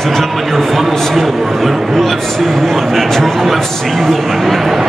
ladies and gentlemen, your final score, Liverpool FC 1, Toronto FC 1.